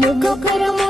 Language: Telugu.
ముఖకరము